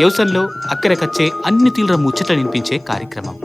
యవసంలో అక్కరకచ్చే అన్ని తీవ్ర ముచ్చట నింపించే కార్యక్రమం.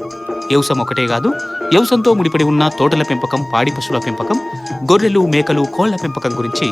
యవసం ఒకటే కాదు యవసంతో ముడిపడి ఉన్న తోటల పెంపకం పాడి పశువుల పెంపకం గొర్రెలు మేకలు కోళ్ళ పెంపకం గురించి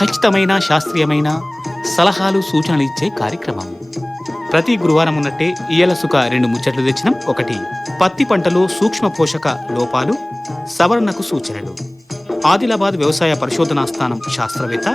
ఖచ్చితమైన శాస్త్రీయమైన సలహాలు సూచనలు ఇచ్చే కార్యక్రమం. ప్రతి గురువారం ఉన్నట్టే ఇయలసుక రెండు ముచ్చట్లు తెచ్చినాం ఒకటి. పత్తి పంటలో సూక్ష్మ పోషక లోపాలు సవరణకు సూచనలు. ఆదిలాబాద్ వ్యవసాయ పరిశోధనా స్థానం శాస్త్రవేత్త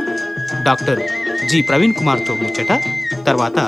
డాక్టర్ జి. ప్రవీణ్ కుమార్తో ముచ్చట తర్వాత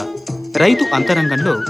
రైతు అంతరంగంలో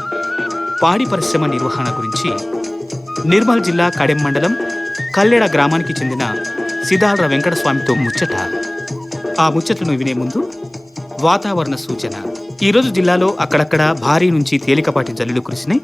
పాడి పరిశ్రమ నిర్వహణ గురించి నిర్మల్ జిల్లా కడెం మండలం కల్లెడ గ్రామానికి చెందిన సిద్ధాళ్ర వెంకటస్వామితో ముచ్చట. ఆ ముచ్చటను వినే ముందు వాతావరణ సూచన. ఈరోజు జిల్లాలో అక్కడక్కడ భారీ నుంచి తేలికపాటి జల్లులు కురిసినాయి.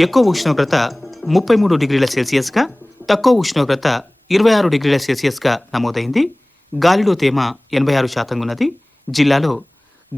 ఎక్కువ ఉష్ణోగ్రత ముప్పై మూడు డిగ్రీల సెల్సియస్గా తక్కువ ఉష్ణోగ్రత ఇరవై ఆరు డిగ్రీల సెల్సియస్గా నమోదైంది. గాలిలో తేమ ఎనభై ఆరు శాతం ఉన్నది జిల్లాలో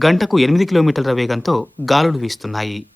గంటకు ఎనిమిది కిలోమీటర్ల వేగంతో గాలులు వీస్తున్నాయి.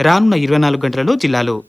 రానున్న ఇరవై నాలుగు గంటలలో జిల్లాలో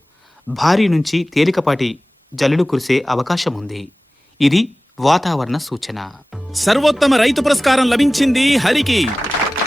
భారీ నుంచి తేలికపాటి జల్లులు కురిసే అవకాశం ఉంది. ఇది వాతావరణ సూచన. సర్వోత్తమ రైతు పురస్కారం లభించింది హరికి.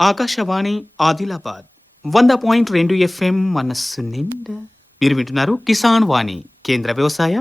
ఆకాశవాణి ఆదిలాబాద్ వంద పాయింట్ రెండు ఎఫ్ఎం మనస్సు నిండా. మీరు వింటున్నారు కిసాన్ వాణి కేంద్ర వ్యవసాయ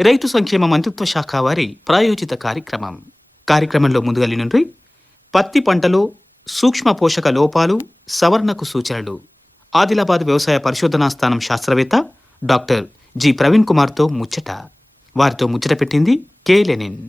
రైతు సంక్షేమ మంత్రిత్వ శాఖ వారి ప్రాయోజిత కార్యక్రమం. కార్యక్రమంలో ముందుగా నుండి పత్తి పంటలో సూక్ష్మ పోషక లోపాలు సవరణకు సూచనలు. ఆదిలాబాద్ వ్యవసాయ పరిశోధనా స్థానం శాస్త్రవేత్త డాక్టర్ జి ప్రవీణ్ కుమార్తో ముచ్చట. వారితో ముచ్చట పెట్టింది కే లెనిన్.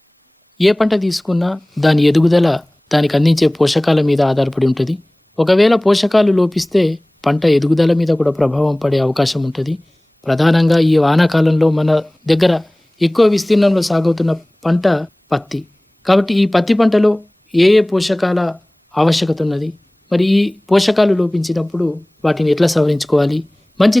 ఏ పంట తీసుకున్నా దాని ఎదుగుదల దానికి అందించే పోషకాల మీద ఆధారపడి ఉంటుంది. ఒకవేళ పోషకాలు లోపిస్తే పంట ఎదుగుదల మీద కూడా ప్రభావం పడే అవకాశం ఉంటుంది. ప్రధానంగా ఈ వానాకాలంలో మన దగ్గర ఎక్కువ విస్తీర్ణంలో సాగవుతున్న పంట పత్తి. కాబట్టి ఈ పత్తి పంటలో ఏ ఏ పోషకాల ఆవశ్యకత ఉన్నది? మరి ఈ పోషకాలు లోపించినప్పుడు వాటిని ఎట్లా సవరించుకోవాలి? మంచి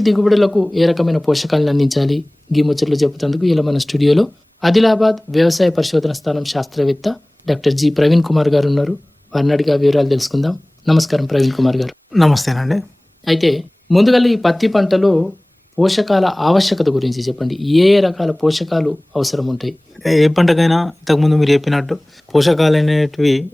దిగుబడులకు ఏ రకమైన పోషకాలను అందించాలి? గీ ముచ్చట్లు చెబుతందుకు ఇలా మన స్టూడియోలో ఆదిలాబాద్ వ్యవసాయ పరిశోధన స్థానం శాస్త్రవేత్త డాక్టర్ జి ప్రవీణ్ కుమార్ గారు ఉన్నారు. వారిని అడిగి ఆ వివరాలు తెలుసుకుందాం. నమస్కారం ప్రవీణ్ కుమార్ గారు. నమస్తేనండి. అయితే ముందుగా ఈ పత్తి పంటలో పోషకాల ఆవశ్యకత గురించి చెప్పండి. ఏ ఏ రకాల పోషకాలు అవసరం ఉంటాయి? ఏ- పంటకైనా ఇంతకుముందు మీరు చెప్పినట్టు పోషకాలు అనేటివి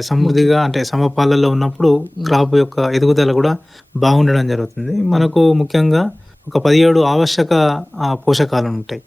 సమృద్ధిగా అంటే సమపాలలో ఉన్నప్పుడు క్రాప్ యొక్క ఎదుగుదల కూడా బాగుండడం జరుగుతుంది. మనకు ముఖ్యంగా ఒక పదిహేడు ఆవశ్యక పోషకాలు ఉంటాయి.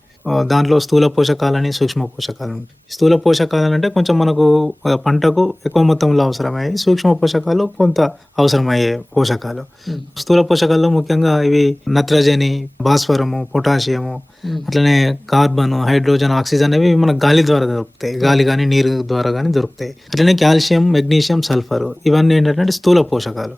దాంట్లో స్థూల పోషకాలని సూక్ష్మ పోషకాలు ఉంటాయి. స్థూల పోషకాలు అంటే కొంచెం మనకు పంటకు ఎక్కువ మొత్తంలో అవసరమయ్యాయి. సూక్ష్మ పోషకాలు కొంత అవసరమయ్యే పోషకాలు. స్థూల పోషకాల్లో ముఖ్యంగా ఇవి నత్రజని భాస్వరము పొటాషియము అట్లనే కార్బన్ హైడ్రోజన్ ఆక్సిజన్ అనేవి మన గాలి ద్వారా దొరుకుతాయి. గాలి కానీ నీరు ద్వారా కానీ దొరుకుతాయి. అట్లనే కాల్షియం మెగ్నీషియం సల్ఫర్ ఇవన్నీ ఏంటంటే స్థూల పోషకాలు.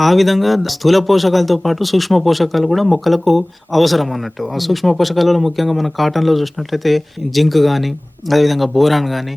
ఆ విధంగా స్థూల పోషకాలతో పాటు సూక్ష్మ పోషకాలు కూడా మొక్కలకు అవసరం అన్నట్టు. ఆ సూక్ష్మ పోషకాలలో ముఖ్యంగా మన కాటన్లో చూసినట్లయితే జింక్ కానీ అదేవిధంగా బోరాన్ కానీ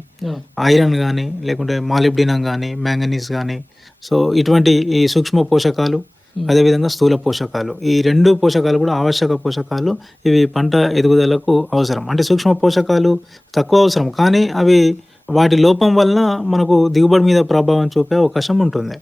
ఐరన్ కానీ లేకుంటే మాలిబ్డినం కానీ మ్యాంగనీస్ కానీ సో ఇటువంటి ఈ సూక్ష్మ పోషకాలు అదేవిధంగా స్థూల పోషకాలు ఈ రెండు పోషకాలు కూడా ఆవశ్యక పోషకాలు ఇవి పంట ఎదుగుదలకు అవసరం. అంటే సూక్ష్మ పోషకాలు తక్కువ అవసరం కానీ అవి వాటి లోపం వలన మనకు దిగుబడి మీద ప్రభావం చూపే అవకాశం ఉంటుంది.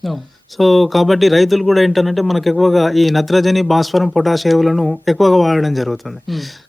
సో కాబట్టి రైతులు కూడా ఏంటంటే మనకు ఎక్కువగా ఈ నత్రజని భాస్వరం పొటాష్ ఎరువులను ఎక్కువగా వాడడం జరుగుతుంది.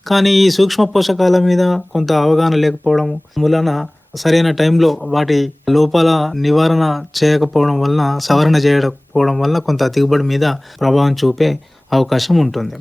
కానీ ఈ సూక్ష్మ పోషకాల మీద కొంత అవగాహన లేకపోవడం మూలన సరైన టైంలో వాటి లోపాల నివారణ చేయకపోవడం వలన సవరణ చేయకపోవడం వలన కొంత దిగుబడి మీద ప్రభావం చూపే అవకాశం ఉంటుంది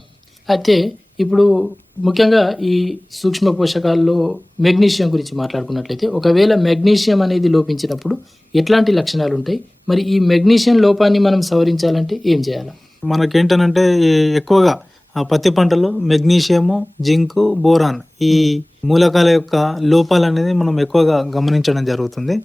అయితే ఇప్పుడు ముఖ్యంగా ఈ సూక్ష్మ పోషకాల్లో మెగ్నీషియం గురించి మాట్లాడుకున్నట్లయితే ఒకవేళ మెగ్నీషియం అనేది లోపించినప్పుడు ఎట్లాంటి లక్షణాలు ఉంటాయి? మరి ఈ మెగ్నీషియం లోపాన్ని మనం సవరించాలంటే ఏం చేయాలి? మనకేంటనంటే ఎక్కువగా ఆ పత్తి పంటలో మెగ్నీషియము జింకు బోరాన్ ఈ మూలకాల యొక్క లోపాలు అనేది మనం ఎక్కువగా గమనించడం జరుగుతుంది.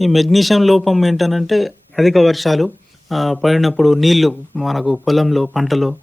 ఈ మెగ్నీషియం లోపం ఏంటనంటే అధిక వర్షాలు పడినప్పుడు నీళ్ళు మనకు పొలంలో పంటలో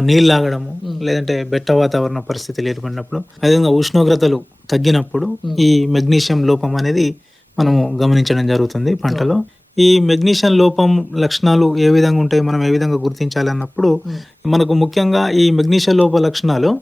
నీళ్ళు ఆగడము లేదంటే బెట్ట వాతావరణ పరిస్థితులు ఏర్పడినప్పుడు అదేవిధంగా ఉష్ణోగ్రతలు తగ్గినప్పుడు ఈ మెగ్నీషియం లోపం అనేది మనము గమనించడం జరుగుతుంది పంటలో. ఈ మెగ్నీషియం లోపం లక్షణాలు ఏ విధంగా ఉంటాయి మనం ఏ విధంగా గుర్తించాలి అన్నప్పుడు మనకు ముఖ్యంగా ఈ మెగ్నీషియం లోప లక్షణాలు.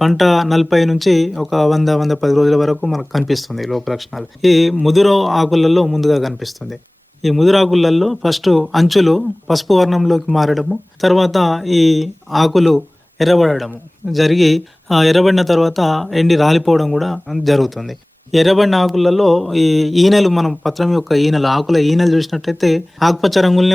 పంట నలభై నుంచి ఒక వంద వంద పది రోజుల వరకు మనకు కనిపిస్తుంది లోప లక్షణాలు. ఈ ముదురు ఆకులలో ముందుగా కనిపిస్తుంది. ఈ ముదురాకులల్లో ఫస్ట్ అంచులు పసుపు వర్ణంలోకి మారడము తర్వాత ఈ ఆకులు ఎర్రబడము జరిగి ఎర్రబడిన తర్వాత ఎండి రాలిపోవడం కూడా జరుగుతుంది. ఎర్రబడిన ఆకులలో ఈ ఈనెలు మనం పత్రం యొక్క ఈనెలు ఆకుల ఈనెలు చూసినట్టయితే ఆకుపచ్చ రంగులనే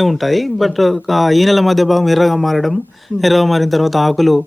ఉంటాయి. బట్ ఆ ఈనెల మధ్య భాగం ఎర్రగా మారడం ఎర్రగా మారిన తర్వాత ఆకులు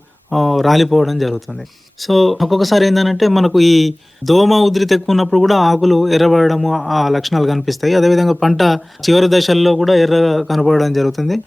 రాలిపోవడం జరుగుతుంది. సో ఒక్కొక్కసారి ఏంటంటే మనకు ఈ దోమ ఉధృతి ఎక్కువ ఉన్నప్పుడు కూడా ఆకులు ఎర్రబడము ఆ లక్షణాలు కనిపిస్తాయి. అదేవిధంగా పంట చివరి దశల్లో కూడా ఎర్రగా కనపడడం జరుగుతుంది.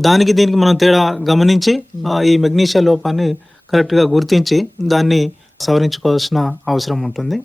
దానికి దీనికి మనం తేడా గమనించి ఆ, ఈ మెగ్నీషియా లోపాన్ని కరెక్ట్గా గుర్తించి దాన్ని సవరించుకోవాల్సిన అవసరం ఉంటుంది.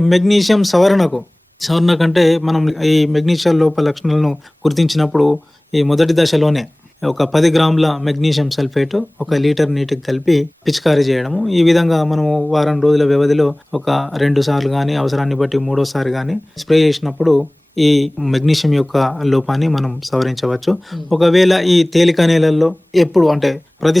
మెగ్నీషియం సవరణకు సవరణ కంటే మనం ఈ మెగ్నీషియం లోప లక్షణాలను గుర్తించినప్పుడు ఈ మొదటి దశలోనే ఒక పది గ్రాముల మెగ్నీషియం సల్ఫేట్ ఒక లీటర్ నీటికి కలిపి పిచికారీ చేయడము. ఈ విధంగా మనము వారం రోజుల వ్యవధిలో ఒక రెండు సార్లు కానీ అవసరాన్ని బట్టి మూడోసారి కానీ స్ప్రే చేసినప్పుడు ఈ మెగ్నీషియం యొక్క లోపాన్ని మనం సవరించవచ్చు. ఒకవేళ ఈ తేలిక నేలల్లో ఎప్పుడు అంటే ప్రతి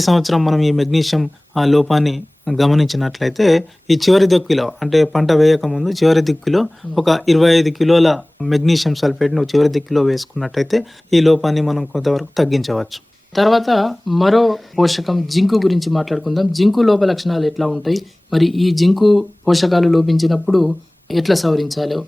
సంవత్సరం మనం ఈ మెగ్నీషియం ఆ లోపాన్ని గమనించినట్లయితే ఈ చివరి దిక్కులో అంటే పంట వేయక ముందు చివరి దిక్కులో ఒక ఇరవై ఐదు కిలోల మెగ్నీషియం సల్ఫేట్ను చివరి దిక్కులో వేసుకున్నట్టయితే ఈ లోపాన్ని మనం కొంతవరకు తగ్గించవచ్చు. తర్వాత మరో పోషకం జింకు గురించి మాట్లాడుకుందాం. జింకు లోప లక్షణాలు ఎట్లా ఉంటాయి? మరి ఈ జింకు పోషకాలు లోపించినప్పుడు ఎట్లా సవరించాలో?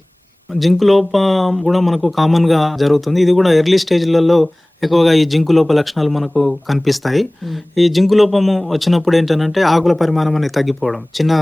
జింక్ లోపం కూడా మనకు కామన్గా జరుగుతుంది. ఇది కూడా ఎర్లీ స్టేజ్లలో ఎక్కువగా ఈ జింకు లోప లక్షణాలు మనకు కనిపిస్తాయి. ఈ జింకు లోపము వచ్చినప్పుడు ఏంటంటే ఆకుల పరిమాణం అనేది తగ్గిపోవడం చిన్న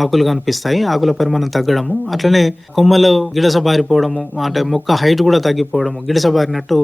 ఆకులు కనిపిస్తాయి ఆకుల పరిమాణం తగ్గడము అట్లనే కొమ్మలు గిడసబారిపోవడము అంటే మొక్క హైట్ కూడా తగ్గిపోవడము గిడసబారినట్టు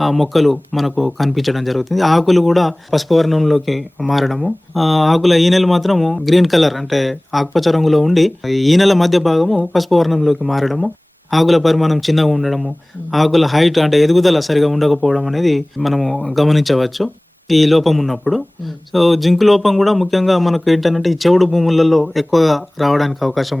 ఆ మొక్కలు మనకు కనిపించడం జరుగుతుంది. ఆకులు కూడా పసుపు వర్ణంలోకి మారడము. ఆ ఆకుల ఈనెలు మాత్రము గ్రీన్ కలర్ అంటే ఆకుపచ్చ రంగులో ఉండి ఈనెల మధ్య భాగము పసుపు వర్ణంలోకి మారడము. ఆకుల పరిమాణం చిన్నగా ఉండడము ఆకుల హైట్ అంటే ఎదుగుదల సరిగా ఉండకపోవడం అనేది మనము గమనించవచ్చు ఈ లోపం ఉన్నప్పుడు. సో జింకు లోపం కూడా ముఖ్యంగా మనకు ఏంటంటే ఈ చెవుడు భూములలో ఎక్కువగా రావడానికి అవకాశం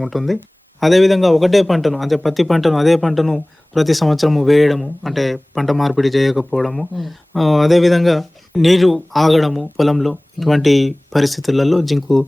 ఉంటుంది. అదేవిధంగా ఒకటే పంటను అంటే పత్తి పంటను అదే పంటను ప్రతి సంవత్సరము వేయడము అంటే పంట మార్పిడి చేయకపోవడము. ఆ, అదేవిధంగా నీరు ఆగడము పొలంలో ఇటువంటి పరిస్థితులలో జింకు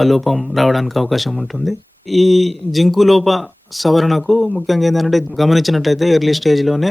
లోపం రావడానికి అవకాశం ఉంటుంది. ఈ జింకు లోప సవరణకు ముఖ్యంగా ఏంటంటే గమనించినట్లయితే ఎర్లీ స్టేజ్లోనే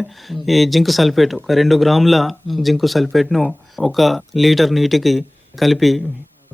ఈ జింక్ సల్ఫేట్ ఒక రెండు గ్రాముల జింకు సల్ఫేట్ను ఒక లీటర్ నీటికి కలిపి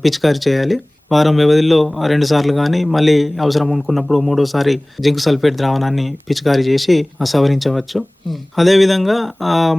పిచికారి చేయాలి. వారం వ్యవధిలో రెండు సార్లు కానీ మళ్ళీ అవసరం అనుకున్నప్పుడు మూడోసారి జింక్ సల్ఫేట్ ద్రావణాన్ని పిచికారి చేసి సవరించవచ్చు. అదేవిధంగా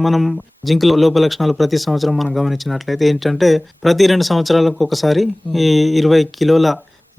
మనం జింక్ లోప లక్షణాలు ప్రతి సంవత్సరం మనం గమనించినట్లయితే ఏంటంటే ప్రతి రెండు సంవత్సరాలకు ఒకసారి ఈ ఇరవై కిలోల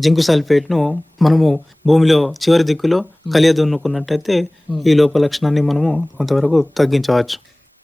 జింకు సల్ఫేట్ను మనము భూమిలో చివరి దిక్కులో కలియ దున్నుకున్నట్టయితే ఈ లోప లక్షణాన్ని మనము కొంతవరకు తగ్గించవచ్చు.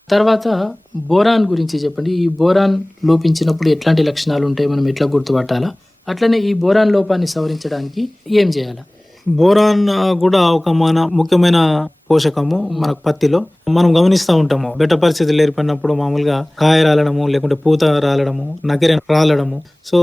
తర్వాత బోరాన్ గురించి చెప్పండి. ఈ బోరాన్ లోపించినప్పుడు ఎట్లాంటి లక్షణాలు ఉంటాయి? మనం ఎట్లా గుర్తుపట్టాలా? అట్లనే ఈ బోరాన్ లోపాన్ని సవరించడానికి ఏం చేయాలా? బోరాన్ కూడా ఒక మన ముఖ్యమైన పోషకము మనకు పత్తిలో. మనం గమనిస్తూ ఉంటాము బెట్ట పరిస్థితులు ఏర్పడినప్పుడు మామూలుగా కాయ రాలడము లేకుంటే పూత రాలడము నకిర రాలడము. సో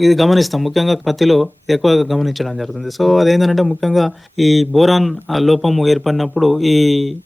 ఇది గమనిస్తాం. ముఖ్యంగా పత్తిలో ఎక్కువగా గమనించడం జరుగుతుంది. సో అదేంటంటే ముఖ్యంగా ఈ బోరాన్ లోపము ఏర్పడినప్పుడు ఈ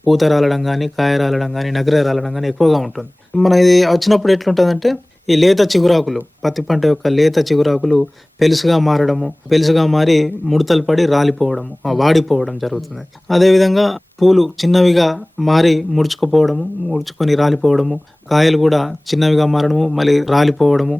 పూత రాలడం కానీ కాయ రాలడం కానీ నకిర రాలడం కానీ ఎక్కువగా ఉంటుంది. మన ఇది వచ్చినప్పుడు ఎట్లుంటుందంటే ఈ లేత చిగురాకులు పత్తి పంట యొక్క లేత చిగురాకులు పెలుసుగా మారడము పెలుసుగా మారి ముడతలు పడి రాలిపోవడము వాడిపోవడం జరుగుతుంది. అదేవిధంగా పూలు చిన్నవిగా మారి ముడుచుకుపోవడము ముడుచుకొని రాలిపోవడము కాయలు కూడా చిన్నవిగా మారడము మళ్ళీ రాలిపోవడము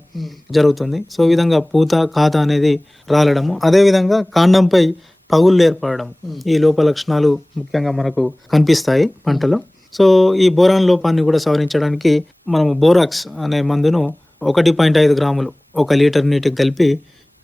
జరుగుతుంది. సో ఈ విధంగా పూత కాత అనేది రాలడము. అదేవిధంగా కాండంపై పగుళ్ళు ఏర్పడడం ఈ లోప లక్షణాలు ముఖ్యంగా మనకు కనిపిస్తాయి పంటలో. సో ఈ బోరాన్ లోపాన్ని కూడా సవరించడానికి మనము బోరాక్స్ అనే మందును ఒకటి పాయింట్ ఐదు గ్రాములు ఒక లీటర్ నీటికి కలిపి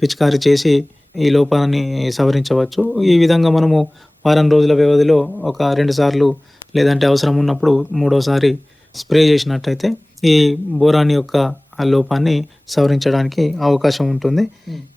పిచికారి చేసి ఈ లోపాన్ని సవరించవచ్చు. ఈ విధంగా మనము వారం రోజుల వ్యవధిలో ఒక రెండు సార్లు లేదంటే అవసరం ఉన్నప్పుడు మూడోసారి స్ప్రే చేసినట్టయితే ఈ బోరాన్ యొక్క ఆ లోపాన్ని సవరించడానికి అవకాశం ఉంటుంది.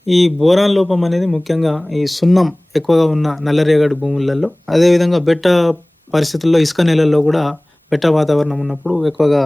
ఈ బోరాన్ లోపం అనేది ముఖ్యంగా ఈ సున్నం ఎక్కువగా ఉన్న నల్లరేగడి భూములలో అదేవిధంగా బెట్ట పరిస్థితుల్లో ఇసుక నేలల్లో కూడా బెట్ట వాతావరణం ఉన్నప్పుడు ఎక్కువగా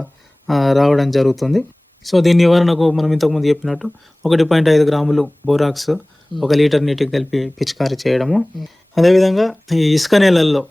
రావడం జరుగుతుంది. సో దీని నివారణకు మనం ఇంతకుముందు చెప్పినట్టు ఒకటి పాయింట్ ఐదు గ్రాములు బోరాక్స్ ఒక లీటర్ నీటికి కలిపి పిచికారి చేయడము. అదేవిధంగా ఈ ఇసుక నేలల్లో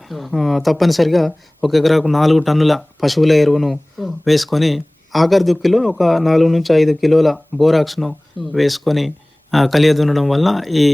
తప్పనిసరిగా ఒక ఎకరాకు నాలుగు టన్నుల పశువుల ఎరువును వేసుకొని ఆఖరి దుక్కిలో ఒక నాలుగు నుంచి ఐదు కిలోల బోరాక్స్ను వేసుకొని కలియ దున్నడం వల్ల ఈ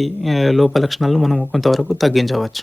లోప లక్షణాలను మనం కొంతవరకు తగ్గించవచ్చు.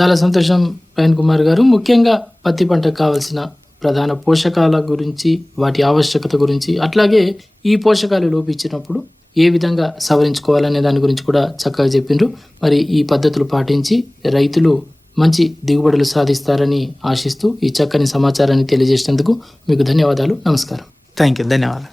చాలా సంతోషం ప్రవీణ్ కుమార్ గారు. ముఖ్యంగా పత్తి పంటకు కావలసిన ప్రధాన పోషకాల గురించి వాటి ఆవశ్యకత గురించి అట్లాగే ఈ పోషకాలు లోపించినప్పుడు ఏ విధంగా సవరించుకోవాలనే దాని గురించి కూడా చక్కగా చెప్పిండ్రు. మరి ఈ పద్ధతులు పాటించి రైతులు మంచి దిగుబడులు సాధిస్తారని ఆశిస్తూ ఈ చక్కని సమాచారాన్ని తెలియజేసినందుకు మీకు ధన్యవాదాలు. నమస్కారం. Thank you. ధన్యవాదాలు.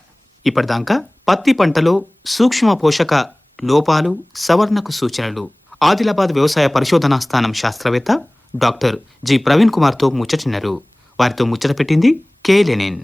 ఇప్పటిదాకా పత్తి పంటలో సూక్ష్మ పోషక లోపాలు సవరణకు సూచనలు ఆదిలాబాద్ వ్యవసాయ పరిశోధనా స్థానం శాస్త్రవేత్త డాక్టర్ జి ప్రవీణ్ కుమార్తో ముచ్చటిన్నారు వారితో ముచ్చట పెట్టింది కే లెనిన్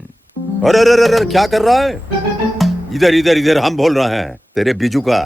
अरे अरे अरे अरे, क्या कर रहा है इधर इधर इधर हम बोल रहे हैं तेरे बीजू का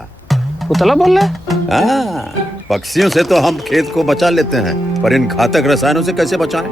उतला बोल रहा है हाँ, पक्षियों से तो हम खेत को बचा लेते हैं पर इन घातक रसायनों से कैसे बचाएं?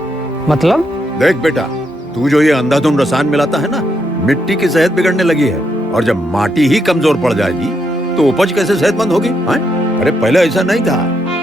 मतलब देख बेटा तू जो ये अंधाधुंध रसायन मिलाता है ना मिट्टी की सेहत बिगड़ने लगी है और जब माटी ही कमजोर पड़ जाएगी तो उपज कैसे सेहतमंद होगी हाँ? अरे पहले ऐसा नहीं था।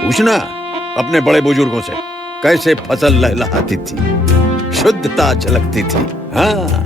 पूछना अपने बड़े बुज़ुर्गों से कैसे फ़सल लहलहाती थी शुद्धता झलकती थी हाँ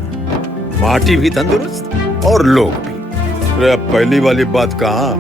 माटी भी तंदुरुस्त और लोग भी। अरे पहली वाली बात कहा?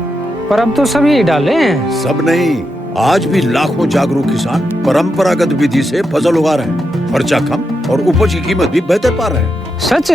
पर अब तो सब यही डाले हैं। सब नहीं आज भी लाखों जागरूक किसान परंपरागत विधि से फ़सल उगा रहे हैं। खर्चा कम और उपज की कीमत भी बेहतर पा रहे हैं। सच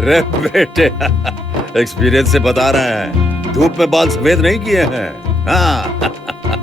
रे बेटे एक्सपीरियंस से बता रहे हैं। धूप में बाल सफ़ेद नहीं किए हैं। हाँ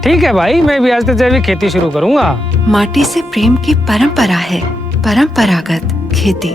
ठीक है भाई मैं भी आज से जैविक खेती शुरू करूंगा माटी से प्रेम की परंपरा है परंपरागत खेती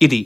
ఇది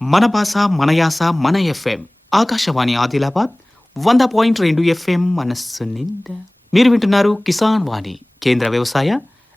మన భాష మన యాస మన ఎఫ్ఎం ఆకాశవాణి ఆదిలాబాద్ వంద పాయింట్ రెండు ఎఫ్ఎం మనస్సు నిండా మీరు వింటున్నారు కిసాన్ వాణి కేంద్ర వ్యవసాయ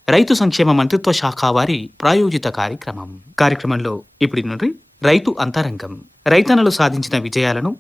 రైతు సంక్షేమ మంత్రిత్వ శాఖ వారి ప్రాయోజిత కార్యక్రమం కార్యక్రమంలో ఇప్పుడు నుండి రైతు అంతరంగం రైతన్నలు సాధించిన విజయాలను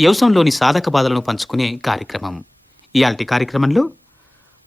వ్యవసాయంలోని సాధక బాధలను పంచుకునే కార్యక్రమం. ఇయాల్టి కార్యక్రమంలో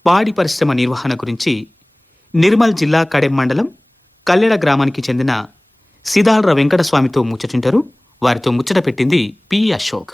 పాడి పరిశ్రమ నిర్వహణ గురించి నిర్మల్ జిల్లా కడెం మండలం కల్లెడ గ్రామానికి చెందిన సిదాల్ర వెంకటస్వామితో ముచ్చటింటారు. వారితో ముచ్చట పెట్టింది పి అశోక్.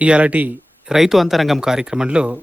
ఇయాలటి రైతు అంతరంగం కార్యక్రమంలో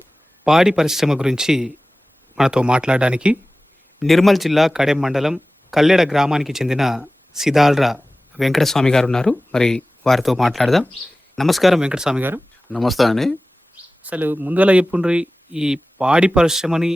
పాడి పరిశ్రమ గురించి మనతో మాట్లాడడానికి నిర్మల్ జిల్లా కడెం మండలం కల్లెడ గ్రామానికి చెందిన సిదాల్ర వెంకటస్వామి గారు ఉన్నారు మరి వారితో మాట్లాడదాం. నమస్కారం వెంకటస్వామి గారు. నమస్తే అండి. అసలు ముందుగా చెప్పుండ్రి ఈ పాడి పరిశ్రమని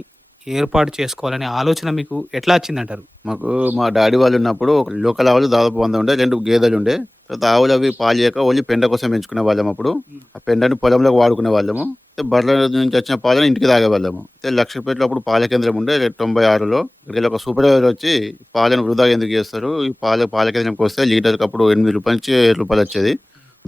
ఏర్పాటు చేసుకోవాలనే ఆలోచన మీకు ఎట్లా వచ్చిందంటారు? మాకు మా డాడీ వాళ్ళు ఉన్నప్పుడు ఒక లోకల్ ఆవులు దాదాపు వంద ఉండే రెండు గేదెలు ఉండే. తర్వాత ఆవులు అవి పాలు చేయక ఓన్లీ పెండ కోసం పెంచుకునే వాళ్ళం అప్పుడు. ఆ పెండని పొలంలోకి వాడుకునే వాళ్ళము. బర్రెల నుంచి వచ్చిన పాలను ఇంటికి తాగేవాళ్ళము అయితే లక్షపేటలో అప్పుడు పాల కేంద్రం ఉండే తొంభై ఆరులో. ఇక్కడ ఒక సూపర్వైజర్ వచ్చి పాలను వృధా ఎందుకు చేస్తారు? ఈ పాల పాల కేంద్రంకి వస్తే లీటర్కి అప్పుడు ఎనిమిది రూపాయల నుంచి ఏడు రూపాయలు వచ్చేది.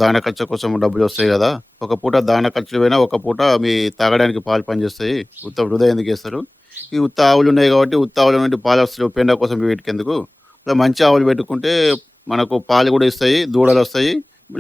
దాన ఖర్చు కోసం డబ్బులు వస్తాయి కదా. ఒక పూట దాన ఖర్చులు పోయినా ఒక పూట మీ తాగడానికి పాలు పనిచేస్తాయి. ఉత్త వృధా ఎందుకు వేస్తారు ఈ ఉత్త ఆవులు ఉన్నాయి కాబట్టి ఉత్త ఆవుల నుండి పాలు వస్తాయి. పెండ కోసం వీటికెందుకు? ఇలా మంచి ఆవులు పెట్టుకుంటే మనకు పాలు కూడా ఇస్తాయి దూడలు వస్తాయి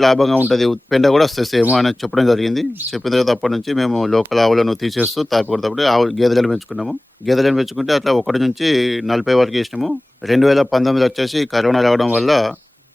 లాభంగా ఉంటుంది. పెండ కూడా వస్తాయి సేమ్ అని చెప్పడం జరిగింది. చెప్పిన తర్వాత అప్పటి నుంచి మేము లోకల్ ఆవులను తీసేస్తూ తాపకూడదు ఆవు గేదెలను పెంచుకున్నాము. గేదెలను పెంచుకుంటే అట్లా ఒకటి నుంచి నలభై వరకు వేసినాము రెండు వేల పంతొమ్మిది వచ్చేసి కరోనా రావడం వల్ల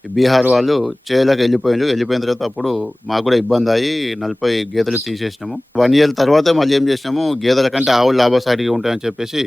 బీహార్ వాళ్ళు చేయలేక వెళ్ళిపోయారు వెళ్ళిపోయిన తర్వాత అప్పుడు మాకు కూడా ఇబ్బంది అయ్యి నలభై గేదెలు తీసేసినాము. వన్ ఇయర్ తర్వాత మళ్ళీ ఏం చేసినాము? గేదెల కంటే ఆవులు లాభసాటిగా ఉంటాయని చెప్పేసి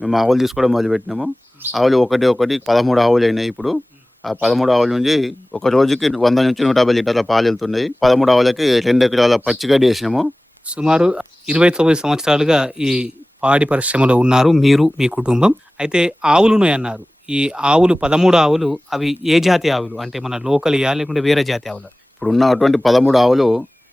మేము ఆవులు తీసుకోవడం మొదలుపెట్టినాము. ఆవులు ఒకటి ఒకటి పదమూడు ఆవులు అయినాయి ఇప్పుడు. ఆ పదమూడు ఆవుల నుంచి ఒక రోజుకి వంద నుంచి నూట యాభై లీటర్ల పాలు వెళ్తున్నాయి. పదమూడు ఆవులకి రెండు ఎకరాల పచ్చిగడ్డి వేసినాము. సుమారు ఇరవై తొమ్మిది సంవత్సరాలుగా ఈ పాడి పరిశ్రమలో ఉన్నారు మీరు మీ కుటుంబం. అయితే ఆవులు ఉన్నాయి అన్నారు ఈ ఆవులు పదమూడు ఆవులు అవి ఏ జాతి ఆవులు? అంటే మన లోకల్ ఇయా లేకుంటే వేరే జాతి ఆవులు? ఇప్పుడు ఉన్న అటువంటి పదమూడు ఆవులు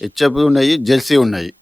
హెచ్ఎఫ్ ఉన్నాయి జెర్సీ ఉన్నాయి.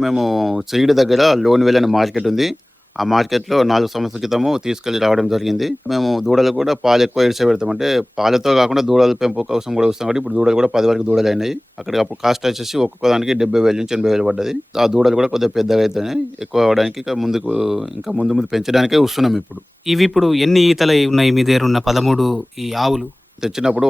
మేము సీడ్ దగ్గర లోన్ వెళ్ళని మార్కెట్ ఉంది. ఆ మార్కెట్లో నాలుగు సంవత్సరాల క్రితము తీసుకెళ్ళి రావడం జరిగింది. మేము దూడలు కూడా పాలు ఎక్కువ ఇడిసే పెడతాం. అంటే పాలతో కాకుండా దూడల పెంపు కోసం కూడా వస్తాం. కాబట్టి ఇప్పుడు దూడలు కూడా పది వరకు దూడలు అయినాయి. అక్కడ అప్పుడు కాస్ట్ వచ్చేసి ఒక్కొక్క దానికి డెబ్బై వేల నుంచి ఎనభై వేలు పడ్డది. ఆ దూడలు కూడా కొద్దిగా పెద్దగా అవుతున్నాయి ఎక్కువ అవడానికి ఇంకా ముందుకు ఇంకా ముందు ముందు పెంచడానికే వస్తున్నాం ఇప్పుడు. ఇవి ఇప్పుడు ఎన్ని ఈతలు ఉన్నాయి? మీ దగ్గర ఉన్న పదమూడు ఈ ఆవులు. తెచ్చినప్పుడు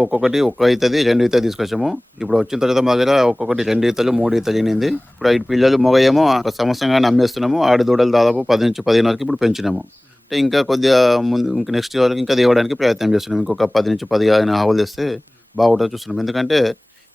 ఒక్కొక్కటి ఒక్క ఈతది రెండు ఈత తీసుకొచ్చాము. ఇప్పుడు వచ్చిన తర్వాత మా దగ్గర ఒక్కొక్కటి రెండు ఈతలు మూడు ఈత ఈనింది ఇప్పుడు ఐదు పిల్లలు మొగయేమో ఒక సంవత్సరంగానే అమ్మేస్తున్నాము ఆడు దూడలు దాదాపు పది నుంచి పదిహేను వరకు ఇప్పుడు పెంచినాము. అంటే ఇంకా కొద్దిగా ముందు ఇంకా నెక్స్ట్ ఇయర్ వరకు ఇంకా దేవడానికి ప్రయత్నం చేస్తున్నాం ఇంకొక పది నుంచి పదిహేను ఆవులు తెస్తే బాగుంటుంది చూస్తున్నాం ఎందుకంటే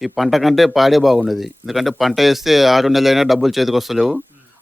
ఈ పంట కంటే పాడే బాగున్నది ఎందుకంటే పంట వేస్తే ఆరు నెలలైనా డబ్బులు చేతికి వస్తలేవు.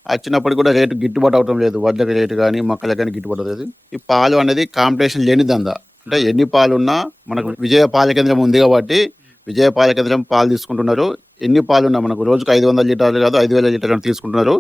వచ్చినప్పుడు కూడా రేటు గిట్టుబాటు అవడం లేదు. వడ్లకి రేటు కానీ మొక్కలకి కానీ గిట్టుబాటు అవుతుంది ఈ పాలు అనేది కాంపిటీషన్ లేని దందా. అంటే ఎన్ని పాలు ఉన్నా మనకు విజయ పాల కేంద్రం ఉంది కాబట్టి విజయ పాల కేంద్రం పాలు తీసుకుంటున్నారు. ఎన్ని పాలున్నా మనకు రోజుకు ఐదు వందల లీటర్లు కాదు ఐదు వేల లీటర్లు తీసుకుంటున్నారు.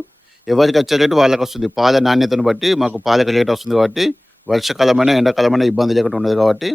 ఎవరికి వచ్చే రేటు వాళ్ళకి వస్తుంది. పాల నాణ్యతను బట్టి మాకు పాలకు రేటు వస్తుంది కాబట్టి వర్షాకాలమైన ఎండాకాలమైన ఇబ్బంది లేకుండా ఉండదు కాబట్టి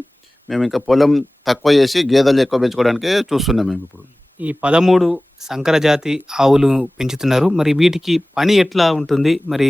మేము ఇంకా పొలం తక్కువ చేసి గేదెలు ఎక్కువ పెంచుకోవడానికి చూస్తున్నాం మేము ఇప్పుడు. ఈ పదమూడు సంకరజాతి ఆవులు పెంచుతున్నారు. మరి వీటికి పని ఎట్లా ఉంటుంది? మరి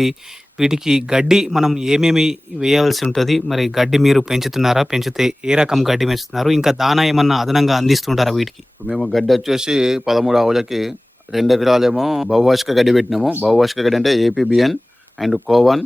వీటికి గడ్డి మనం ఏమేమి వేయవలసి ఉంటుంది? మరి గడ్డి మీరు పెంచుతున్నారా? పెంచితే ఏ రకం గడ్డి పెంచుతున్నారు? ఇంకా దానా ఏమన్నా అదనంగా అందిస్తుంటారా వీటికి? మేము గడ్డి వచ్చేసి పదమూడు ఆవులకి రెండు ఎకరాలేమో బహువార్షిక గడ్డి పెట్టినాము. బహువార్షిక గడ్డి అంటే ఏపీబిఎన్ అండ్ కోవన్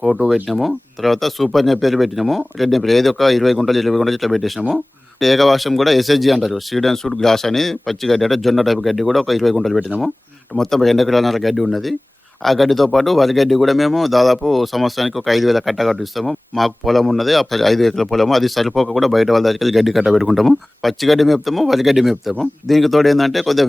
కోటు పెట్టినాము. తర్వాత సూపర్ నెప్పేరు పెట్టినాము. రెండు నెప్పేరు ఏదో ఒక ఇరవై గుంటలు ఇరవై గుంటలు ఇట్లా పెట్టేసినాము. ఏకవాసం కూడా ఎస్ఎస్జి అంటారు. సీడ్ అండ్ సూట్ గ్రాస్ అని పచ్చి గడ్డి అంటే జొన్న టైప్ గడ్డి కూడా ఒక ఇరవై గుంటలు పెట్టినాము. మొత్తం రెండు ఎకరాల గడ్డి ఉన్నది. ఆ గడ్డితో పాటు వరి గడ్డి కూడా మేము దాదాపు సంవత్సరానికి ఒక ఐదు వేల కట్ట కట్టిస్తాము. మాకు పొలం ఉన్నది ఐదు ఎకరాల పొలము. అది సరిపోక కూడా బయట వాళ్ళ దగ్గరికి వెళ్ళి గడ్డి కట్ట పెట్టుకుంటాము. పచ్చి గడ్డి మేపుతాము వరి గడ్డి మేపుతాము. దీనికి తోడు ఏంటంటే కొద్దిగా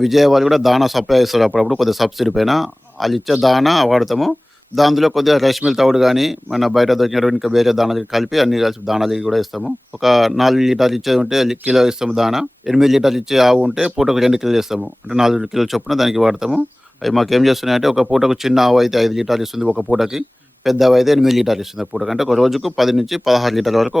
విజయవాడ కూడా దానా సప్లై చేస్తారు అప్పుడప్పుడు కొద్దిగా సబ్సిడీ పైన. వాళ్ళు ఇచ్చే దానా వాడతాము. దాంట్లో కొద్దిగా రైస్ మిల్ తవుడు కానీ మన బయట దొరికినటువంటి ఇంకా వేరే దానాలు కలిపి అన్ని కలిసి దానాలు కూడా ఇస్తాము. ఒక నాలుగు లీటర్లు ఇచ్చే ఉంటే కిలో ఇస్తాము దానా. ఎనిమిది లీటర్లు ఇచ్చే ఆవు ఉంటే పూటకు రెండు కిలోలు ఇస్తాము. అంటే నాలుగు కిలోలు చొప్పున దానికి వాడతాము. అవి మాకు ఏం చేస్తున్నాయంటే ఒక పూటకు చిన్న ఆవు అయితే ఐదు లీటర్లు ఇస్తుంది ఒక పూటకి. పెద్ద ఆవు అయితే ఎనిమిది లీటర్లు ఇస్తుంది ఒక పూటకి. అంటే ఒక రోజుకు పది నుంచి పదహారు లీటర్ల వరకు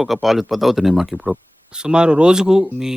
ఒక పాలు ఉత్పత్తి అవుతున్నాయి మాకు ఇప్పుడు సుమారు రోజుకు మీ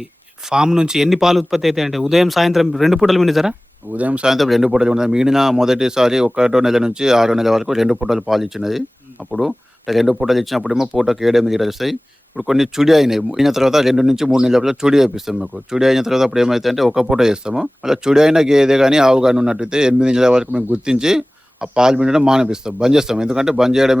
ఫామ్ నుంచి ఎన్ని పాలు ఉత్పత్తి అయితే అంటే ఉదయం సాయంత్రం రెండు పూటలు వినితారా ఉదయం సాయంత్రం రెండు పూటలు ఉన్నది. మిగిలిన మొదటిసారి ఒకటో నెల నుంచి ఆరో నెల వరకు రెండు పూటలు పాలు ఇచ్చినది. అప్పుడు రెండు పూటలు ఇచ్చినప్పుడేమో పూటకు ఏడెనిమిది లీటర్లు వస్తాయి. ఇప్పుడు కొన్ని చుడి అయినాయి. అయిన తర్వాత రెండు నుంచి మూడు నెలల చుడి వేపిస్తాం మీకు. చుడి అయిన తర్వాత అప్పుడు ఏమైతే అంటే ఒక పూట చేస్తాము. మళ్ళీ చుడి అయిన గేదె కానీ ఆవు కానీ ఉన్నట్టయితే ఎనిమిది నెలల వరకు మేము గుర్తించి ఆ పాలు పిండడం మానిపిస్తాం. బంద్ చేస్తాం. ఎందుకంటే బంద్ చేయడం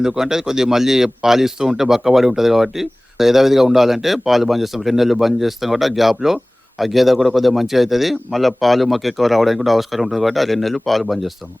ఎందుకంటే కొద్దిగా మళ్ళీ పాలు ఇస్తూ ఉంటే బక్కబడి ఉంటుంది కాబట్టి యథావిధిగా ఉండాలంటే పాలు బంద్ చేస్తాం. రెండు నెలలు బంద్ చేస్తాం కాబట్టి ఆ గ్యాప్లో ఆ గేదె కూడా కొద్దిగా మంచిగా అవుతుంది. మళ్ళీ పాలు మాకు ఎక్కువ రావడానికి కూడా ఆస్కారం ఉంటుంది కాబట్టి ఆ రెండు నెలలు పాలు బంద్ చేస్తాము.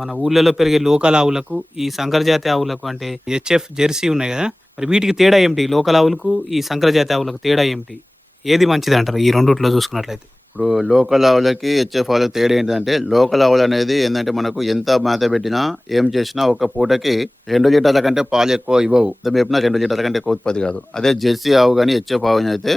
మన ఊళ్ళలో పెరిగే లోకల్ ఆవులకు ఈ సంకర జాతి ఆవులకు అంటే హెచ్ఎఫ్ జెర్సీ ఉన్నాయి కదా మరి వీటికి తేడా ఏమిటి? లోకల్ ఆవులకు ఈ సంకర జాతి ఆవులకు తేడా ఏమిటి? ఏది మంచిది అంటారు? ఈ రెండిట్లో చూసుకున్నట్లయితే. ఇప్పుడు లోకల్ ఆవులకి హెచ్ఎఫ్ ఆవులకి తేడా ఏంటంటే లోకల్ ఆవులు అనేది ఏంటంటే మనకు ఎంత మేత పెట్టినా ఏం చేసినా ఒక పూటకి రెండు లీటర్ల కంటే పాలు ఎక్కువ ఇవ్వవు. మేపినా రెండు లీటర్ల కంటే ఎక్కువ ఉత్పత్తి కాదు. అదే జెర్సీ ఆవు కానీ హెచ్ఎఫ్ ఆవు అయితే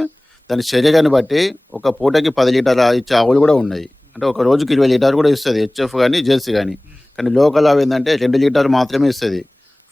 దాని శరీరాన్ని బట్టి ఒక పూటకి పది లీటర్ల ఇచ్చే ఆవులు కూడా ఉన్నాయి. అంటే ఒక రోజుకి ఇరవై లీటర్ కూడా ఇస్తుంది హెచ్ఎఫ్ కానీ జెర్సీ కానీ కానీ లోకల్ ఆవు ఏంటంటే రెండు లీటర్ మాత్రమే ఇస్తుంది.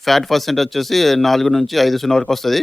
ఫ్యాట్ పర్సెంట్ వచ్చేసి నాలుగు నుంచి ఐదు సున్నా వరకు వస్తుంది.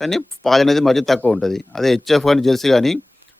కానీ పాలు అనేది మరీ తక్కువ ఉంటుంది. అదే హెచ్ఎఫ్ కానీ జెర్సీ కానీ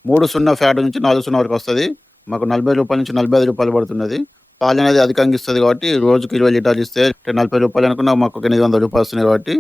మూడు సున్నా ఫ్యాట్ నుంచి నాలుగు సున్నా వరకు వస్తుంది. మాకు నలభై రూపాయల నుంచి నలభై ఐదు రూపాయలు పడుతున్నది. పాలు అనేది అధికంగా ఇస్తుంది కాబట్టి రోజుకి ఇరవై లీటర్లు ఇస్తే నలభై రూపాయలు అనుకున్నా మాకు ఒక ఎనిమిది వందల రూపాయలు వస్తున్నాయి కాబట్టి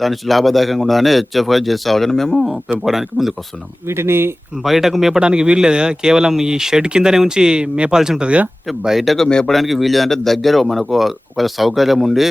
దాని నుంచి లాభదాయకంగా ఉండాలని హెచ్ఎఫ్ కానీ జెర్సీ ఆవులను మేము పెంపుకోవడానికి ముందుకు వస్తున్నాము వీటిని బయటకు మేపడానికి వీలు లేదు? కదా కేవలం ఈ షెడ్ కిందనే ఉంచి మేపాల్సి ఉంటుంది కదా? అంటే బయటకు మేపడానికి వీలు అంటే దగ్గర మనకు ఒక సౌకర్యం ఉండి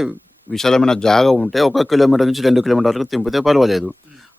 విశాలమైన జాగా ఉంటే ఒక కిలోమీటర్ నుంచి రెండు కిలోమీటర్ వరకు తింపితే పర్వాలేదు.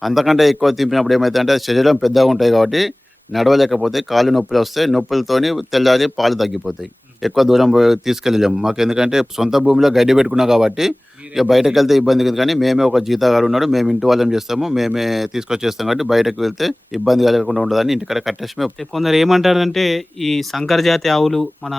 అంతకంటే ఎక్కువ తింపినప్పుడు ఏమైతే అంటే శరీరం పెద్దగా ఉంటాయి కాబట్టి నడవలేకపోతే కాళ్ళు నొప్పులు వస్తాయి. నొప్పులతోని తెల్లారి పాలు తగ్గిపోతాయి. ఎక్కువ దూరం తీసుకెళ్ళలేము. మాకు ఎందుకంటే సొంత భూమిలో గడ్డి పెట్టుకున్నాం కాబట్టి ఇక బయటకు వెళ్తే ఇబ్బంది కదా. కానీ మేమే ఒక జీతగాడు ఉన్నాడు మేము ఇంటి వాళ్ళం చేస్తాము మేమే తీసుకొచ్చేస్తాం కాబట్టి బయటకు వెళ్తే ఇబ్బంది కలగకుండా ఉండదని ఇంటికాడ కట్టేసి మేము కొందరు ఏమంటారంటే ఈ సంకర జాతి ఆవులు మన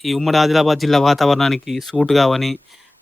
ఈ ఉమ్మడి ఆదిలాబాద్ జిల్లా వాతావరణానికి సూట్ కావని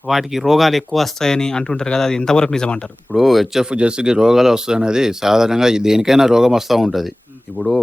వాటికి రోగాలు ఎక్కువ వస్తాయని అంటుంటారు కదా. అది ఎంతవరకు నిజమంటారు? ఇప్పుడు హెచ్ఎఫ్ జెర్సీకి రోగాలు వస్తాయి అనేది సాధారణంగా దేనికైనా రోగం వస్తూ ఉంటుంది. ఇప్పుడు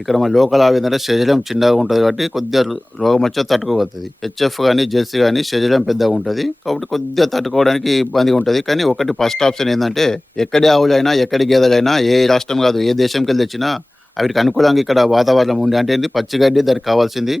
ఇక్కడ మన లోకల్ ఆవి ఏంటంటే శరీరం చిన్నగా ఉంటుంది కాబట్టి కొద్దిగా రోగం వచ్చే తట్టుకోగలుగుతుంది. హెచ్ఎఫ్ కానీ జెర్సీ కానీ శరీరం పెద్దగా ఉంటుంది. కాబట్టి కొద్దిగా తట్టుకోవడానికి ఇబ్బందిగా ఉంటుంది. కానీ ఒకటి ఫస్ట్ ఆప్షన్ ఏంటంటే ఎక్కడి ఆవులైనా ఎక్కడి గేదెలైనా ఏ రాష్ట్రం కాదు ఏ దేశంకి వెళ్ళి తెచ్చినా వాటికి అనుకూలంగా ఇక్కడ వాతావరణం ఉండి అంటే ఏంటి? పచ్చిగడ్డి దానికి కావాల్సింది.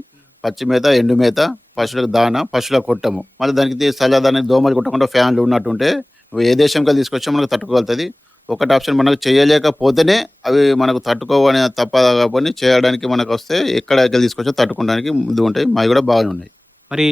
పచ్చి మేత ఎండు మేత పశువులకు దాన పశువులకు కొట్టము. మళ్ళీ దానికి చల్లదానికి దోమలు కొట్టకుండా ఫ్యాన్లు ఉన్నట్టుంటే నువ్వు ఏ దేశంకి తీసుకొచ్చా మనకు తట్టుకోగలుగుతుంది. ఒకటి ఆప్షన్ మనకు చేయలేకపోతేనే అవి మనకు తట్టుకోవని తప్ప కాబట్టి చేయడానికి మనకు వస్తే ఎక్కడ వెళ్ళి తీసుకొచ్చా తట్టుకోవడానికి ముందు ఉంటాయి. మావి కూడా బాగానే ఉన్నాయి. మరి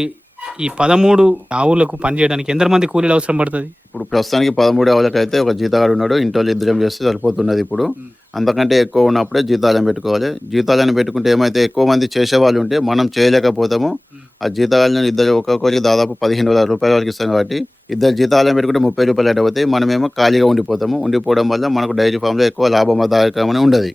ఈ పదమూడు ఆవులకు పనిచేయడానికి ఎంతమంది కూలీలు అవసరం పడుతుంది? ఇప్పుడు ప్రస్తుతానికి పదమూడు ఆవులకు అయితే ఒక జీతగాడు ఉన్నాడు. ఇంట్లో ఇద్దరం చేస్తే సరిపోతున్నది ఇప్పుడు. అంతకంటే ఎక్కువ ఉన్నప్పుడే జీతాలను పెట్టుకోవాలి. జీతాలను పెట్టుకుంటే ఏమైతే ఎక్కువ మంది చేసేవాళ్ళు ఉంటే మనం చేయలేకపోతాము. ఆ జీతాలను ఇద్దరు ఒక్కొక్కరికి దాదాపు పదిహేను వేల రూపాయల వరకు ఇస్తాం కాబట్టి ఇద్దరు జీతాలను పెట్టుకుంటే ముప్పై రూపాయలు అటు అవుతాయి మనమేమో ఖాళీగా ఉండిపోతాము. ఉండిపోవడం వల్ల మనకు డైరీ ఫామ్లో ఎక్కువ లాభదాయకమని ఉండదు.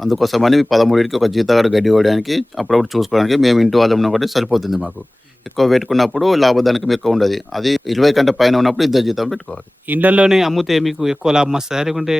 అందుకోసమని పదమూడింటికి ఒక జీతగాడు గడ్డి ఇవ్వడానికి అప్పుడప్పుడు చూసుకోవడానికి మేము ఇంటి వాళ్ళం ఒకటి సరిపోతుంది మాకు. ఎక్కువ పెట్టుకున్నప్పుడు లాభదానికం ఎక్కువ ఉండదు. అది ఇరవై కంటే పైన ఉన్నప్పుడు ఇద్దరు జీతం పెట్టుకోవాలి. ఇండ్లలోనే అమ్ముతే మీకు ఎక్కువ లాభం వస్తుందా? లేకుంటే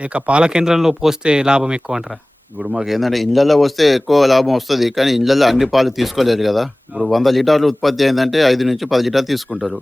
లేక పాల కేంద్రంలో పోస్తే లాభం ఎక్కువ అంటారా? ఇప్పుడు మాకు ఏంటంటే ఇళ్ళల్లో వస్తే ఎక్కువ లాభం వస్తుంది కానీ ఇళ్ళల్లో అన్ని పాలు తీసుకోలేరు కదా. ఇప్పుడు వంద లీటర్లు ఉత్పత్తి అయిందంటే ఐదు నుంచి పది లీటర్లు తీసుకుంటారు.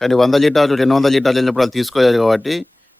కానీ వంద లీటర్లు రెండు వందల లీటర్లు వెళ్ళినప్పుడు వాళ్ళు తీసుకోలేరు కాబట్టి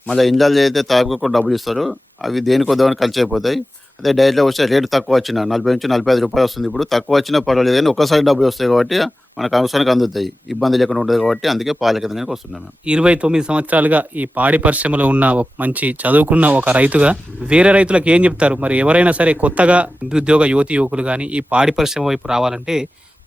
మళ్ళీ ఇళ్ళల్లో అయితే తాపకుండా డబ్బులు ఇస్తారు. అవి దేనికి వద్దామని ఖర్చు అయిపోతాయి. అదే డైరీలో వస్తే రేటు తక్కువ వచ్చిన నలభై నుంచి నలభై ఐదు రూపాయలు వస్తుంది. ఇప్పుడు తక్కువ వచ్చినా పర్వాలేదు కానీ ఒక్కసారి డబ్బులు వస్తాయి కాబట్టి మనకు అవసరానికి అందుతాయి. ఇబ్బంది లేకుండా ఉంటుంది కాబట్టి అందుకే పాల కిందకి వస్తున్నాం మేము. ఇరవై తొమ్మిది సంవత్సరాలుగా ఈ పాడి పరిశ్రమలో ఉన్న మంచి చదువుకున్న ఒక రైతుగా వేరే రైతులకు ఏం చెప్తారు? మరి ఎవరైనా సరే కొత్తగా నిరుద్యోగ యువతి యువకులు కానీ ఈ పాడి పరిశ్రమ వైపు రావాలంటే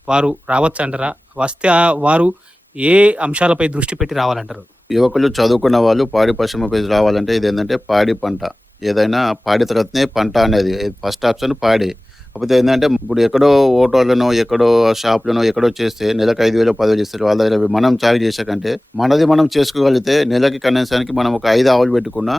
వారు రావచ్చు అంటారా? వస్తే వారు ఏ అంశాలపై దృష్టి పెట్టి రావాలంటారు? యువకులు చదువుకున్న వాళ్ళు పాడి పరిశ్రమపై రావాలంటే ఇది ఏంటంటే పాడి పంట. ఏదైనా పాడి తర్వాతనే పంట అనేది ఫస్ట్ ఆప్షన్ పాడి. కాకపోతే ఏంటంటే ఇప్పుడు ఎక్కడో ఓటర్లను ఎక్కడో షాప్లనో ఎక్కడో చేస్తే నెలకు ఐదు వేలు పదివేలు ఇస్తారు వాళ్ళ దగ్గర మనం చాగు చేసాకంటే మనది మనం చేసుకోగలిగితే నెలకి కనీసానికి మనం ఒక ఐదు ఆవులు పెట్టుకున్నా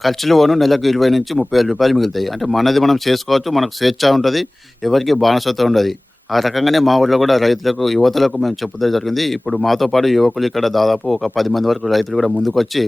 ఖర్చులు పోను నెలకు ఇరవై నుంచి ముప్పై వేల రూపాయలు మిగులుతాయి. అంటే మనది మనం చేసుకోవచ్చు మనకు స్వేచ్ఛ ఉంటుంది ఎవరికి బానిసత్వం ఉండదు. ఆ రకంగానే మా ఊళ్ళో కూడా రైతులకు యువతలకు మేము చెప్పడం జరిగింది. ఇప్పుడు మాతో పాటు యువకులు ఇక్కడ దాదాపు ఒక పది మంది వరకు రైతులు కూడా ముందుకొచ్చి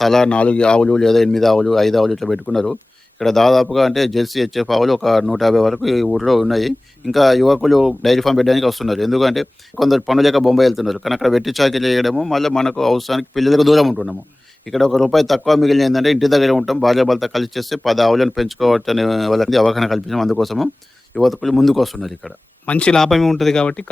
తలా నాలుగు ఆవులు లేదా ఎనిమిది ఆవులు ఐదు ఆవులు ఇట్లా పెట్టుకున్నారు. ఇక్కడ దాదాపుగా అంటే జెర్సీ హెచ్ఎఫ్ ఆవులు ఒక నూట యాభై వరకు ఈ ఊళ్ళో ఉన్నాయి. ఇంకా యువకులు డైరీ ఫామ్ పెట్టడానికి వస్తున్నారు. ఎందుకంటే కొందరు పనులేక బొంబాయి వెళ్తున్నారు. కానీ అక్కడ వెట్టి చాకి చేయడము మళ్ళీ మనకు అవసరానికి పిల్లలకు దూరం ఉంటున్నాము. ఇక్కడ ఒక రూపాయి తక్కువ మిగిలిన ఏంటంటే ఇంటి దగ్గర ఉంటాం. భార్య భర్త కలిసి చేస్తే పది ఆవులను పెంచుకోవచ్చు అనే వాళ్ళకి అవగాహన కల్పించడం అందుకోసము యువతకులు ముందుకు వస్తున్నారు ఇక్కడ. మంచి లాభమే ఉంటుంది కాబట్టి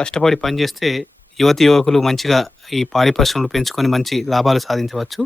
కష్టపడి పనిచేస్తే యువతి యువకులు మంచిగా ఈ పాడి పరిశ్రమలు పెంచుకొని మంచి లాభాలు సాధించవచ్చు.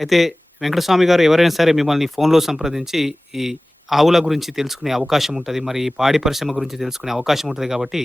అయితే వెంకటస్వామి గారు ఎవరైనా సరే మిమ్మల్ని ఫోన్లో సంప్రదించి ఈ ఆవుల గురించి తెలుసుకునే అవకాశం ఉంటుంది మరి ఈ పాడి పరిశ్రమ గురించి తెలుసుకునే అవకాశం ఉంటుంది కాబట్టి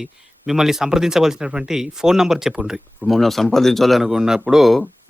మిమ్మల్ని సంప్రదించవలసినటువంటి ఫోన్ నంబర్ చెప్పుండ్రి. మమ్మల్ని సంప్రదించాలనుకున్నప్పుడు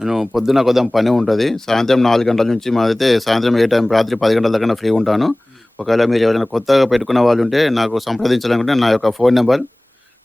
నేను పొద్దున కొద్దాం పని ఉంటుంది. సాయంత్రం నాలుగు గంటల నుంచి మాదైతే సాయంత్రం ఏ టైం రాత్రి పది గంటల దాకా ఫ్రీ ఉంటాను. ఒకవేళ మీరు ఎవరైనా కొత్తగా పెట్టుకున్న వాళ్ళు ఉంటే నాకు సంప్రదించాలనుకుంటే నా యొక్క phone number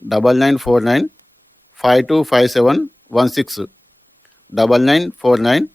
double nine four nine five two five seven one six. Double nine four nine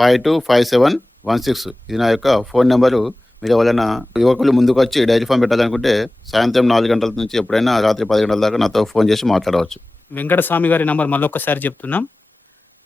five two five seven one six. ఇది నా యొక్క ఫోన్ నెంబరు. మీరు ఎవరైనా యువకులు ముందుకు వచ్చి డైరీ ఫామ్ పెట్టాలనుకుంటే సాయంత్రం నాలుగు గంటల నుంచి ఎప్పుడైనా రాత్రి పది గంటల దాకా నాతో ఫోన్ చేసి మాట్లాడవచ్చు. వెంకటస్వామి గారి నంబర్ మళ్ళొకసారి చెప్తున్నాం.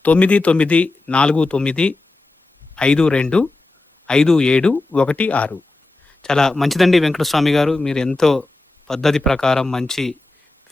తొమ్మిది తొమ్మిది నాలుగు తొమ్మిది ఐదు రెండు ఐదు ఏడు ఒకటి ఆరు. చాలా మంచిదండి వెంకటస్వామి గారు. మీరు ఎంతో పద్ధతి ప్రకారం మంచి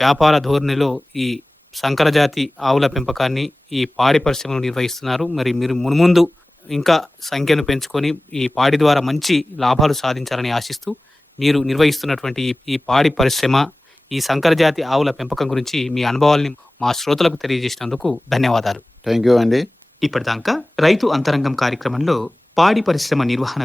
వ్యాపార ధోరణిలో ఈ సంకరజాతి ఆవుల పెంపకాన్ని ఈ పాడి పరిశ్రమను నిర్వహిస్తున్నారు. మరి మీరు మున్ముందు ఇంకా సంఖ్యను పెంచుకొని ఈ పాడి ద్వారా మంచి లాభాలు సాధించాలని ఆశిస్తూ మీరు నిర్వహిస్తున్నటువంటి ఈ- పాడి పరిశ్రమ ఈ సంకరజాతి ఆవుల పెంపకం గురించి మీ అనుభవాల్ని మా శ్రోతలకు తెలియజేసినందుకు ధన్యవాదాలు. థ్యాంక్ యూ అండి ఇప్పటిదాకా రైతు అంతరంగం కార్యక్రమంలో పాడి పరిశ్రమ నిర్వహణ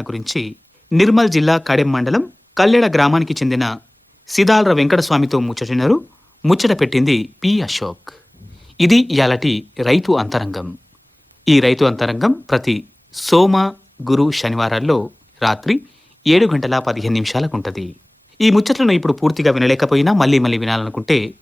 గురించి నిర్మల్ జిల్లా కడెం మండలం కల్లెడ గ్రామానికి చెందిన సిదాల్ర వెంకటస్వామితో ముచ్చటినారు. ముచ్చట పెట్టింది పి అశోక్. ఇది ఇయాలటి రైతు అంతరంగం. ఈ రైతు అంతరంగం ప్రతి సోమ గురు శనివారాల్లో రాత్రి ఏడు గంటల పదిహేను నిమిషాలకు ఉంటుంది. ఈ ముచ్చట్లను ఇప్పుడు పూర్తిగా వినలేకపోయినా మళ్ళీ మళ్ళీ వినాలనుకుంటే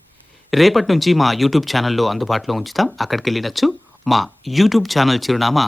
రేపటి నుంచి మా యూట్యూబ్ ఛానల్లో అందుబాటులో ఉంచుతాం. అక్కడికి వెళ్ళినచ్చు. మా యూట్యూబ్ ఛానల్ చిరునామా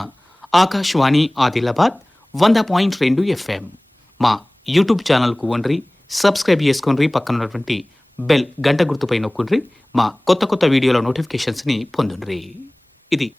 ఆకాశవాణి ఆదిలాబాద్ వంద పాయింట్ రెండు ఎఫ్ఎం. మా యూట్యూబ్ ఛానల్కు వండ్రి సబ్స్క్రైబ్ చేసుకొనిరి పక్కన ఉన్నటువంటి బెల్ గంట గుర్తుపై నొక్కుండ్రి. మా కొత్త కొత్త వీడియోల నోటిఫికేషన్స్ని పొందుండ్రి. ఇది.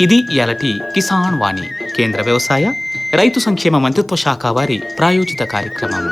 ఇది ఇయాలటి కిసాన్ వాణి కేంద్ర వ్యవసాయ రైతు సంక్షేమ మంత్రిత్వ శాఖ వారి ప్రాయోజిత కార్యక్రమం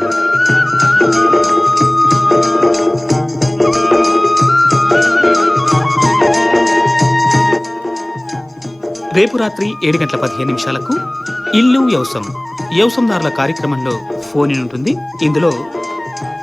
రేపు రాత్రి ఏడు గంటల పదిహేను నిమిషాలకు ఇల్లు వ్యవసం వ్యవసందారుల కార్యక్రమంలో ఫోన్ ఉంటుంది ఇందులో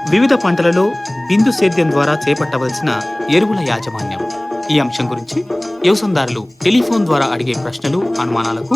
వివిధ పంటలలో బిందు సేద్యం ద్వారా చేపట్టవలసిన ఎరువుల యాజమాన్యం ఈ అంశం గురించి వ్యవసందారులు టెలిఫోన్ ద్వారా అడిగే ప్రశ్నలు అనుమానాలకు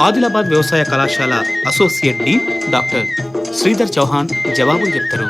ఆదిలాబాద్ వ్యవసాయ కళాశాల associate dean doctor Sridhar Chauhan జవాబులు చెప్తారు.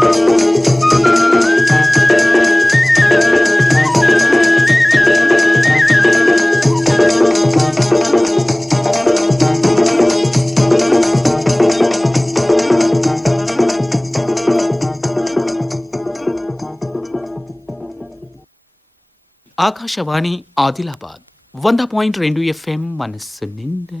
ఆకాశవాణి ఆదిలాబాద్ వంద పాయింట్ రెండు ఎఫ్ఎం మనస్సు నిండా